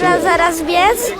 zaraz biec.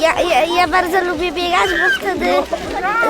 Ja, ja, ja bardzo lubię biegać, bo wtedy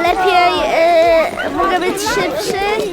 lepiej e, mogę być szybszy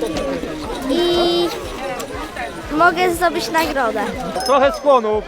i mogę zdobyć nagrodę. Trochę skłonu.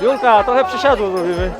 Julka, trochę przysiadu zrobimy.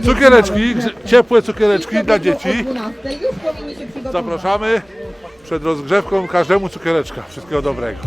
Cukiereczki, ciepłe cukiereczki dla dzieci. Zapraszamy przed rozgrzewką każdemu cukiereczka. Wszystkiego dobrego.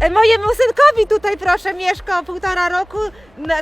E, Mojemu synkowi tutaj proszę mieszka półtora roku,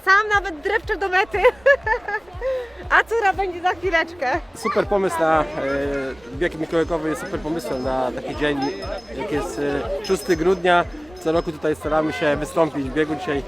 sam nawet drewcze do mety. A córa będzie za chwileczkę. Super pomysł na e, bieg mikołajkowy jest super pomysłem na taki dzień, jak jest e, 6 grudnia. Co roku tutaj staramy się wystąpić w biegu. Dzisiaj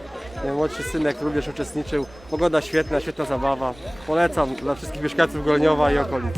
młodszy synek również uczestniczył. Pogoda świetna, świetna zabawa. Polecam dla wszystkich mieszkańców Goleniowa i okolic.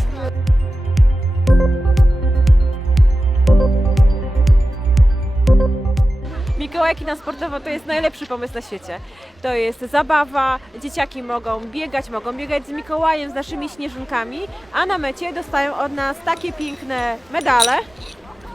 Mikołajki na sportowo to jest najlepszy pomysł na świecie. To jest zabawa, dzieciaki mogą biegać, mogą biegać z Mikołajem, z naszymi śnieżynkami, a na mecie dostają od nas takie piękne medale.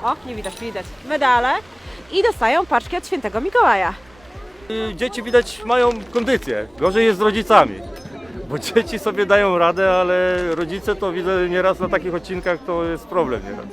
O, nie widać, widać. Medale. I dostają paczki od świętego Mikołaja. Dzieci widać mają kondycję. Gorzej jest z rodzicami. Bo dzieci sobie dają radę, ale rodzice to widzę nieraz na takich odcinkach to jest problem nieraz.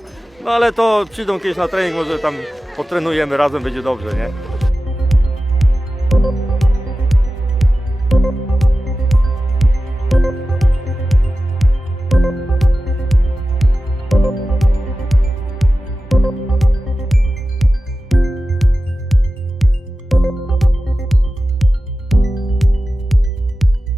No ale to przyjdą kiedyś na trening, może tam potrenujemy razem, będzie dobrze, nie?